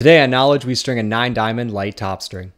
Today on Knowledge, we string a 9 diamond Lite top string.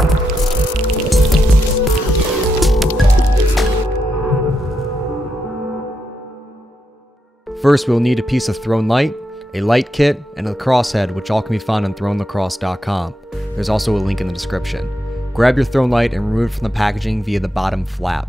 First, we'll need a piece of Throne Lite, a Lite kit, and a crosshead, which all can be found on thronelacrosse.com. There's also a link in the description. Grab your Throne Lite and remove it from the packaging via the bottom flap.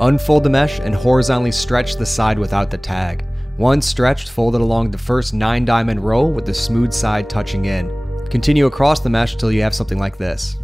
Unfold the mesh and horizontally stretch the side without the tag. Once stretched, fold it along the first 9 diamond row with the smooth side touching in. Continue across the mesh until you have something like this.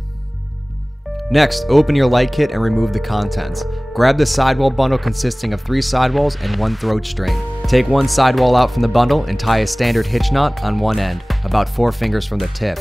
Next, open your Lite kit and remove the contents. Grab the sidewall bundle consisting of three sidewalls and one throat string. Take one sidewall out from the bundle and tie a standard hitch knot on one end, about 4 fingers from the tip.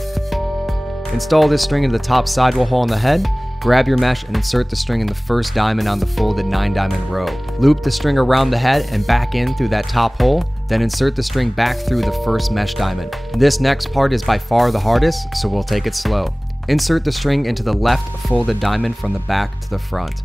Install this string into the top sidewall hole on the head, grab your mesh and insert the string in the first diamond on the folded 9 diamond row. Loop the string around the head and back in through that top hole, then insert the string back through the first mesh diamond. This next part is by far the hardest, so we'll take it slow. Insert the string into the left folded diamond from the back to the front.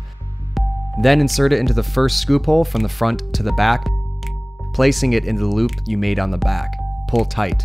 Then insert it into the first scoop hole from the front to the back, placing it into the loop you made on the back. Pull tight.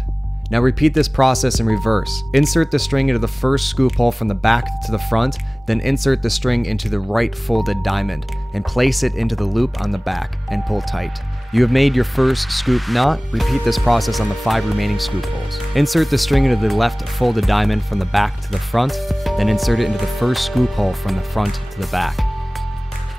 Now repeat this process in reverse. Insert the string into the first scoop hole from the back to the front, then insert the string into the right folded diamond, and place it into the loop on the back, and pull tight. You have made your first scoop knot. Repeat this process on the five remaining scoop holes. Insert the string into the left folded diamond from the back to the front, then insert it into the first scoop hole from the front to the back.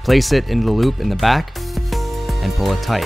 Place it into the loop in the back and pull it tight.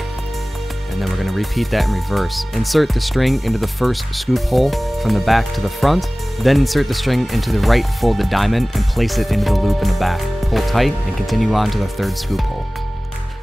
And then we're going to repeat that in reverse. Insert the string into the first scoop hole from the back to the front, then insert the string into the right folded diamond and place it into the loop in the back. Pull tight and continue on to the third scoop hole.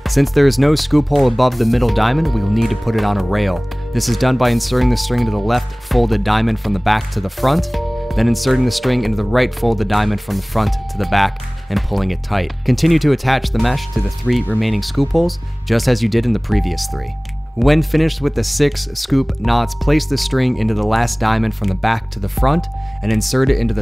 Since there is no scoop hole above the middle diamond, we will need to put it on a rail. This is done by inserting the string into the left folded diamond from the back to the front, then inserting the string into the right folded diamond from the front to the back and pulling it tight. Continue to attach the mesh to the three remaining scoop holes, just as you did in the previous three. When finished with the six scoop knots, place the string into the last diamond from the back to the front and insert it into the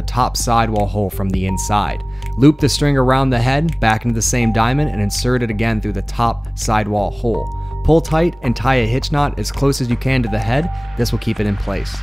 top sidewall hole from the inside. Loop the string around the head, back into the same diamond, and insert it again through the top sidewall hole. Pull tight and tie a hitch knot as close as you can to the head. This will keep it in place.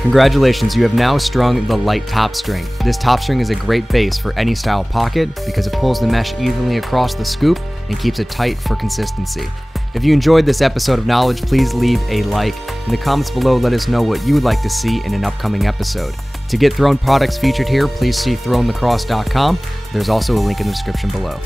Congratulations, you have now strung the Lite top string. This top string is a great base for any style pocket because it pulls the mesh evenly across the scoop and keeps it tight for consistency. If you enjoyed this episode of Knowledge, please leave a like. In the comments below, let us know what you would like to see in an upcoming episode. To get Throne products featured here, please see thronelacrosse.com. There's also a link in the description below.